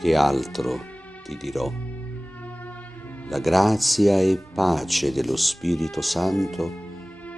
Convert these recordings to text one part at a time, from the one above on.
che altro ti dirò? La grazia e pace dello Spirito Santo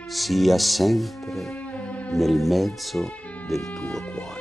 sia sempre nel mezzo del tuo cuore.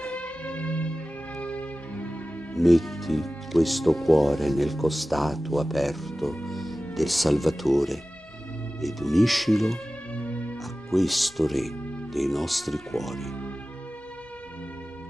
Metti questo cuore nel costato aperto del Salvatore ed uniscilo a questo Re dei nostri cuori,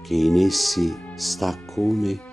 che in essi sta come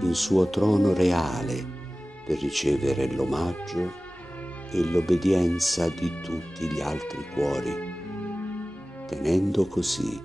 il suo trono reale per ricevere l'omaggio e l'obbedienza di tutti gli altri cuori, tenendo così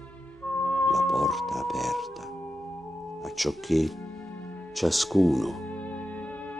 la porta aperta, acciò che ciascuno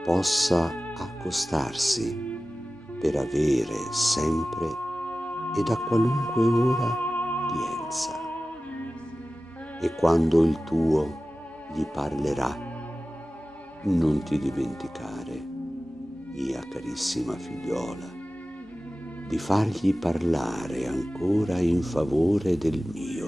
possa accostarsi per avere sempre e da qualunque ora dienza. E quando il tuo gli parlerà, non ti dimenticare, mia carissima figliola, di fargli parlare ancora in favore del mio,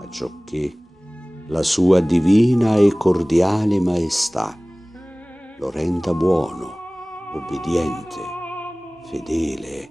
acciò che la sua divina e cordiale maestà lo renda buono, obbediente, fedele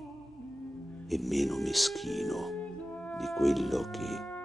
e meno meschino di quello che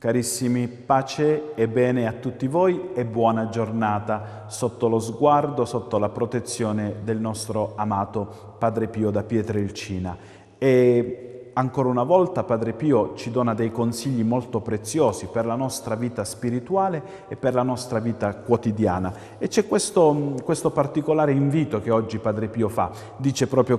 Carissimi, pace e bene a tutti voi e buona giornata sotto lo sguardo, sotto la protezione del nostro amato Padre Pio da Pietrelcina. E ancora una volta Padre Pio ci dona dei consigli molto preziosi per la nostra vita spirituale e per la nostra vita quotidiana. E c'è questo, questo particolare invito che oggi Padre Pio fa. Dice proprio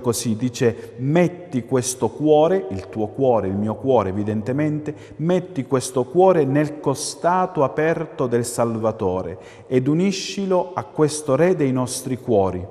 così, dice metti questo cuore, il tuo cuore, il mio cuore evidentemente, metti questo cuore nel costato aperto del Salvatore ed uniscilo a questo Re dei nostri cuori,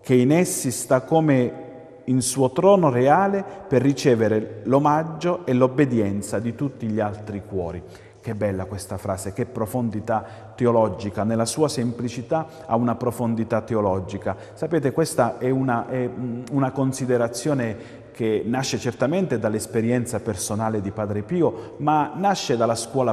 che in essi sta come in suo trono reale per ricevere l'omaggio e l'obbedienza di tutti gli altri cuori. Che bella questa frase, che profondità teologica, nella sua semplicità ha una profondità teologica. Sapete, questa è una, è una considerazione che nasce certamente dall'esperienza personale di Padre Pio, ma nasce dalla scuola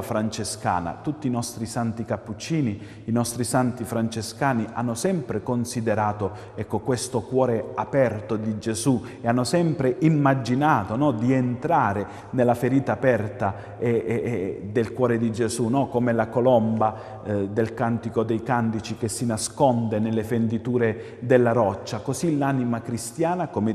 francescana. Tutti i nostri santi cappuccini, i nostri santi francescani hanno sempre considerato ecco, questo cuore aperto di Gesù e hanno sempre immaginato no, di entrare nella ferita aperta e, e, e del cuore di Gesù, no? come la colomba eh, del cantico dei candici che si nasconde nelle fenditure della roccia. Così l'anima cristiana, come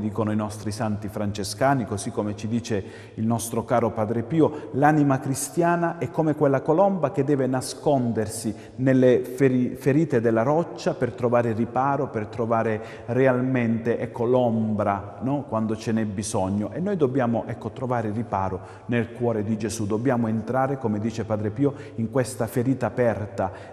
dicono i nostri santi francescani, francescani, così come ci dice il nostro caro Padre Pio, l'anima cristiana è come quella colomba che deve nascondersi nelle feri ferite della roccia per trovare riparo, per trovare realmente ecco, l'ombra no? quando ce n'è bisogno. E noi dobbiamo ecco, trovare riparo nel cuore di Gesù, dobbiamo entrare, come dice Padre Pio, in questa ferita aperta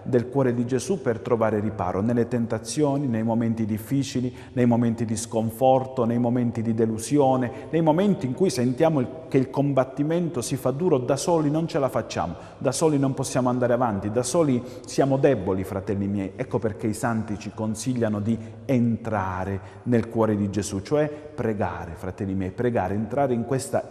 del cuore di Gesù per trovare riparo nelle tentazioni, nei momenti difficili, nei momenti di sconforto, nei momenti di delusione nei momenti in cui sentiamo che il combattimento si fa duro, da soli non ce la facciamo, da soli non possiamo andare avanti, da soli siamo deboli, fratelli miei. Ecco perché i santi ci consigliano di entrare nel cuore di Gesù, cioè pregare, fratelli miei, pregare, entrare in questa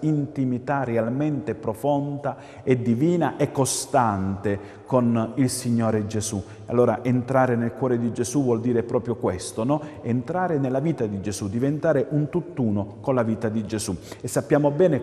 intimità realmente profonda e divina e costante con il Signore Gesù. Allora entrare nel cuore di Gesù vuol dire proprio questo, no? entrare nella vita di Gesù, diventare un tutt'uno con la vita di Gesù. E sappiamo bene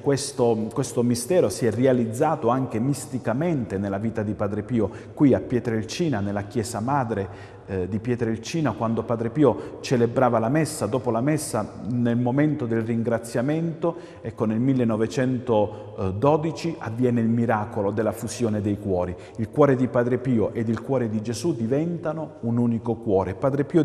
questo, questo mistero si è realizzato anche misticamente nella vita di Padre Pio, qui a Pietrelcina, nella Chiesa Madre eh, di Pietrelcina quando Padre Pio celebrava la messa, dopo la messa nel momento del ringraziamento, ecco nel 1912 avviene il miracolo della fusione dei cuori. Il cuore di Padre Pio ed il cuore di Gesù diventano un unico cuore. Padre Pio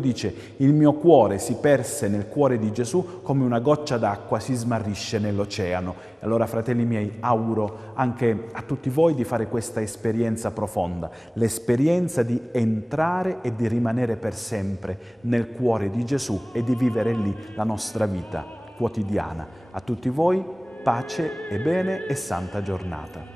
dice il mio cuore si perse nel cuore di Gesù come una goccia d'acqua si smarrisce nell'oceano. Allora fratelli miei auguro anche a tutti voi di fare questa esperienza profonda, l'esperienza di entrare e di rimanere per sempre nel cuore di Gesù e di vivere lì la nostra vita quotidiana. A tutti voi pace e bene e santa giornata.